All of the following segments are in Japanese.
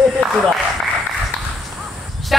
北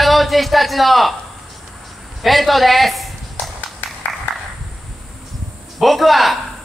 の内日立のフェルトです。僕は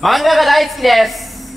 漫画が大好きです。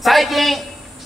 最近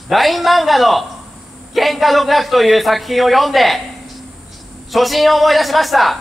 LINE 漫画の「喧嘩独学」という作品を読んで初心を思い出しました。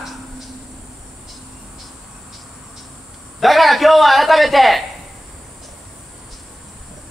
だから今日は改めて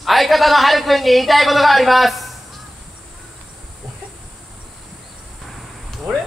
相方のはるくんに言いたいことがあります。俺？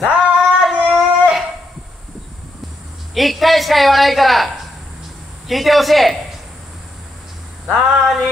なーに一回しか言わないから聞いてほしい。なーに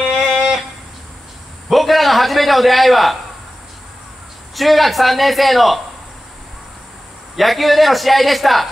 僕らの初めての出会いは中学3年生の野球での試合でした。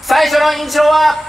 最初の印象は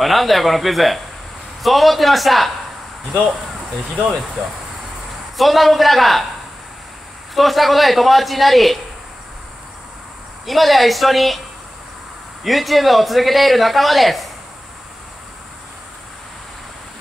おいなんだよこのクイズ。そう思ってました。ひどえひどめっちゃそんな僕らがふとしたことで友達になり今では一緒に YouTube を続けている仲間です。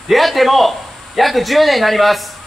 出会ってもう約10年になります。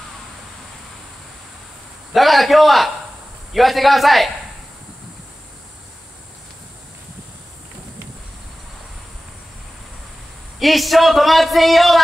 だから今日は言わせてください一生友達でいような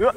うわ。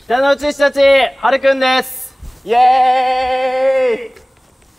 北の内日立はるくんです。イエーイ。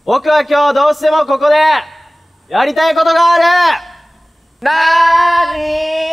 僕は今日どうしてもここでやりたいことがある。なーに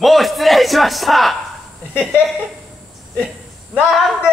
もう失礼しました。なん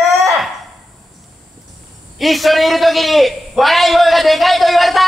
一緒にいる時に笑い声がでかいと言われた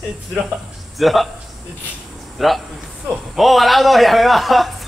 でえつら。つら。つら。嘘。もう笑うのをやめます。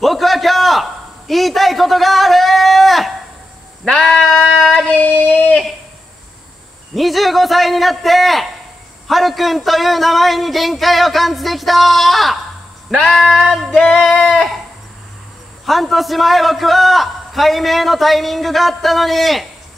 僕は今日言いたいことが15歳になってはるくんという名前に限界を感じてきた。なんで半年前僕は解明のタイミングがあったのに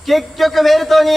結局ベルトに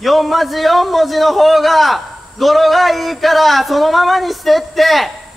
4文字4文字の方が語呂がいいからそのままにしてって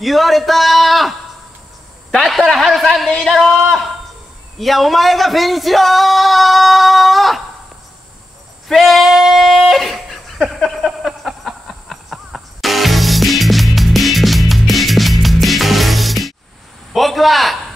言われた。だったらハルさんでいいだろいやお前がペニシロー僕は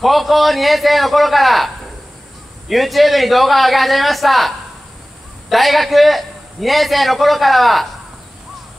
高校2年生の頃から YouTube に動画を上げ始めました。大学2年生の頃からは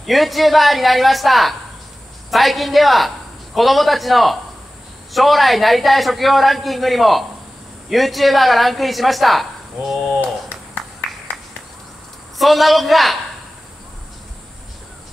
YouTuber になりました。最近では子供たちの将来なりたい職業ランキングにも YouTuber がランクインしました。そんな僕が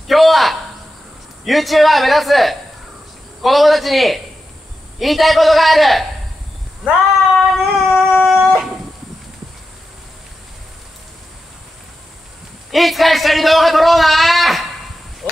今日は YouTuber を目指す子供たちに言いたいことがある。なーにいつか一緒に動画撮ろうな。おー。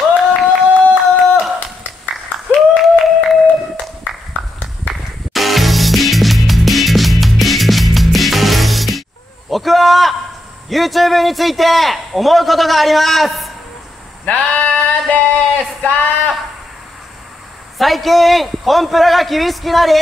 僕は YouTube について思うことがあります。なんですか？最近コンプラが厳しくなり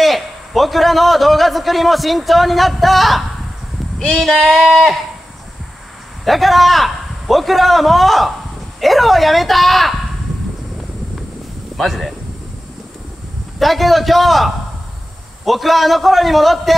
僕らの動画作りも慎重になった。いいね。だから僕らはもうエロをやめた。マジで？だけど今日僕はあの頃に戻って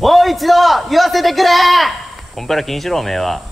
もう一度言わせてくれ。コンプラ禁止ろおめえは。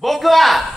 僕は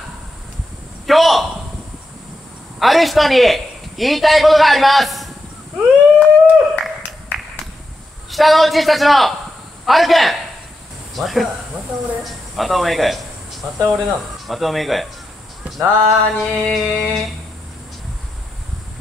ある人に言いたいことがあります。北の内たちのはるくん。またまた俺？またおめえかよまた俺なの？またおめえかよ。なーに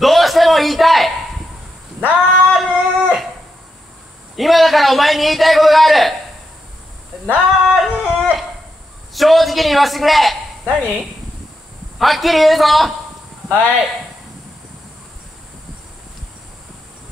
どうしても言いたい。ーなー。今だからお前に言いたいことがある。なー。正直に言わせてくれ。何？はっきり言うぞはい。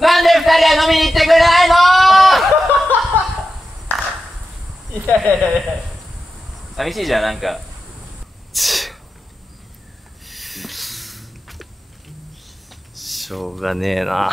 なんで二人は飲みに行ってくれないの？いやいやいや。いや寂しいじゃんなんか。しょうがねえな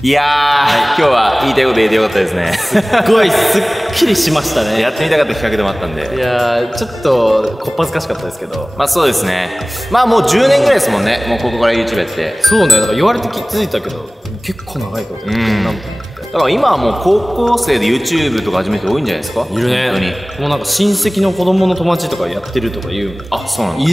いやー、今日は言いたいこと言えてよかったですね。すごいすっきりしましたね。やってみたかった企画でもあったんいでやーちょっとこっぱずかしかったですけど。まあそうですね。まあもう10年ぐらいですもんね。もうここから YouTube やって。そうねだから言われて気づいたけど結構長いことやってるなと思ってだから今はもう高校生で YouTube とか始めて多いんじゃないですか？いるね。本当に。もうなんか親戚の子供の友達とかやってるとか言うあそうなんだ。い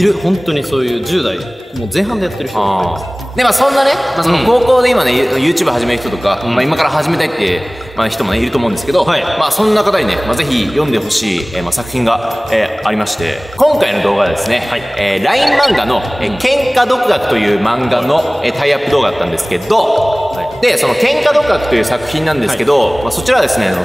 る本当にそういう10代もう前半でやってる人がいます。あーでまあそんなね、まあ、その高校で今ね、YouTube 始める人とか、まあ、今から始めたいって、まあ、人もねいると思うんですけど、はい。まあ、そんな方にね、まあ、ぜひ読んでほしい、えーまあ、作品が、えーありまして今回の動画はですね、えー LINE 漫画の「えー喧嘩独学」という漫画の、えータイアップ動画だったんですけど、でその「喧嘩独学」という作品なんですけど、まあ、そちらはですね、あの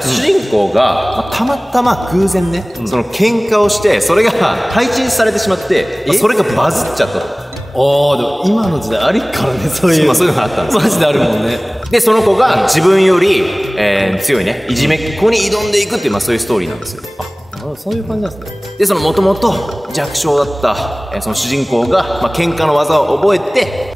主人公が、まあたまたま偶然ね、その喧嘩をしてそれが配信されてしまって、まあそれがバズっちゃったと。ああでも今の時代ありっからねそういう。まあそういうのがあったんですマジであるもんね。でその子が自分より、えー強いねいじめっ子に挑んでいくっていう、まあ、そういうストーリーなんですよ。あそういう感じなんですね。でそのもともと弱小だった、えーその主人公が、まあ喧嘩の技を覚えて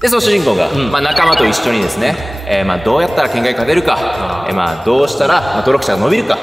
でその主人公が、まあ、仲間と一緒にですね、えーまあ、どうやったら喧嘩に勝てるか、えーまあ、どうしたら、まあ、登録者が伸びるか、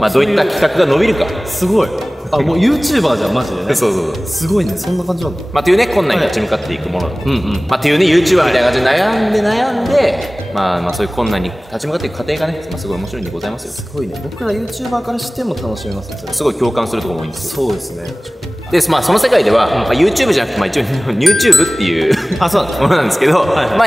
まあ、どういった企画が伸びるか。すごいあもう YouTuber じゃんマジでね。そうそうそう。すごいね。そんな感じなんだ。まあ、というね困難に立ち向かっていくもの、うんうん。まあ、というね YouTuber みたいな感じで悩んで悩んで、まあ、まあそういう困難に立ち向かっていく過程がね、まあ、すごい面白いんでございますよ。すごいね。僕ら YouTuber からしても楽しめますねすごい共感するところも多いんですよ。そうですねで、まあ、その世界では、まあ、YouTube じゃなくて、まあ、一応 YouTube っていうあそうなん ものなんですけど、まあ、まあ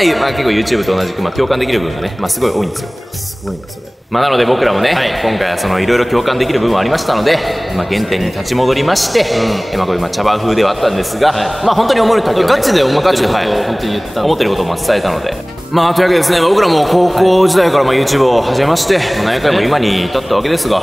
結構 YouTube と同じく、まあ、共感できる部分がね、まあ、すごい多いんですよ。すごいねそれ。まあ、なので僕らもね、はい。今回はそのいろいろ共感できる部分もありましたので、まあ、原点に立ち戻りまして、えまあ、こういうまあ茶番風ではあったんですが、はい。まあ本当に思える時は、ね、ガチで思ってることを本当に言った。思ってることをまあ伝えたので。まあというわけでですね僕らも高校時代からまあ YouTube を始めまして、まあ何回も今に至ったわけですが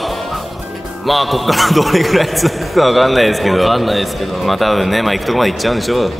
まあここからどれぐらい続くかわかんないですけど。わかんないですけど。まあ多分ねまあ行くとこまで行っちゃうんでしょう。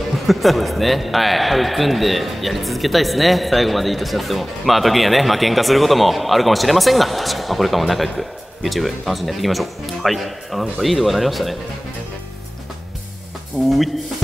そうですね。はい。組んでやり続けたいですね。最後までいい年やっても。まあ時にはねまあ喧嘩することもあるかもしれませんが、まあ、これからも仲良く YouTube 楽しんでやっていきましょう。はい。あなんかいい動画になりましたね。うい